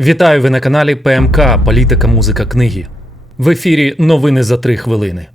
Вітаю ви на каналі ПМК Політика, музика, книги. В ефірі новини за 3 хвилини.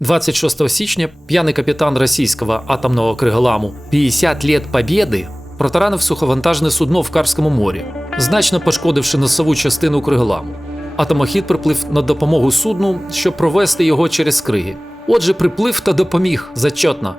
26 січня п'яний капітан російського атомного криголаму 50 лет побєди протаранив суховантажне судно в Карському морі, значно пошкодивши носову частину криголаму. Атомохід приплив на допомогу судну, щоб провести його через криги. Отже, приплив та допоміг зачетно.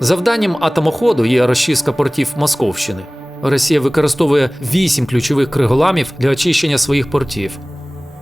Завданням атомоходу є розчистка портів Московщини. Росія використовує вісім ключових криголамів для очищення своїх портів.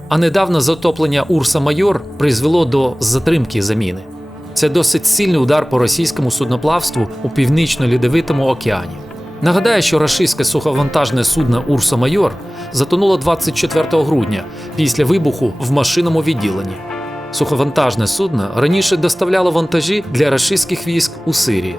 А недавно затоплення Урса Майор призвело до затримки заміни. Це досить сильний удар по російському судноплавству у північно-льодовитому океані. Нагадаю, що рашистське суховантажне судно Урса Майор затонуло 24 грудня після вибуху в машинному відділенні. Суховантажне судно раніше доставляло вантажі для рашистських військ у Сирії.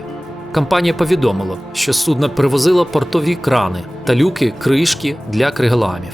Компанія повідомила, що судно привозило портові крани та люки кришки для криголамів.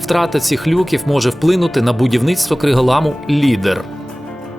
Втрата цих люків може вплинути на будівництво криголаму лідер.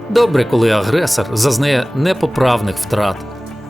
Добре, коли агресор зазнає непоправних втрат,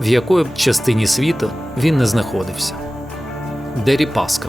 в якої б частині світу він не знаходився. Деріпаска.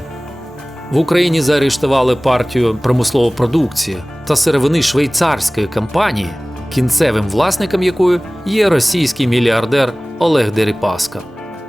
В Україні заарештували партію промислової продукції та сировини швейцарської компанії, кінцевим власником якої є російський мільярдер Олег Дерипаска.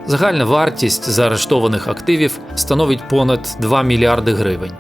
Загальна вартість заарештованих активів становить понад 2 мільярди гривень.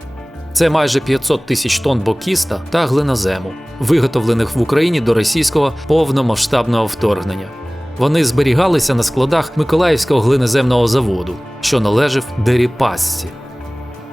Це майже 500 тисяч тонн бокіста та глинозему, виготовлених в Україні до російського повномасштабного вторгнення. Вони зберігалися на складах Миколаївського глиноземного заводу, що належав Деріпасці.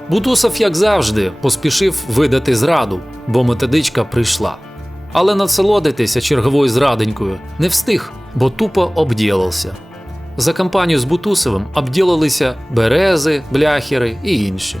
Бутусов, як завжди, поспішив видати зраду, бо методичка прийшла. Але насолодитися черговою зраденькою не встиг, бо тупо обділився. За кампанію з Бутусовим обділилися берези, бляхери і інші.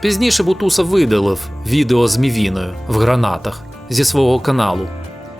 Пізніше Бутусов видалив відео з Мівіною в гранатах зі свого каналу.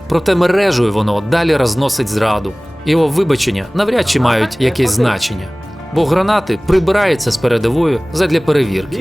Проте мережею воно далі розносить зраду. Його вибачення навряд чи мають якесь значення, бо гранати прибираються з передовою задля перевірки.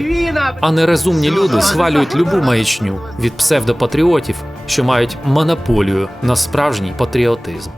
А нерозумні люди схвалюють любу маячню від псевдопатріотів, що мають монополію на справжній патріотизм.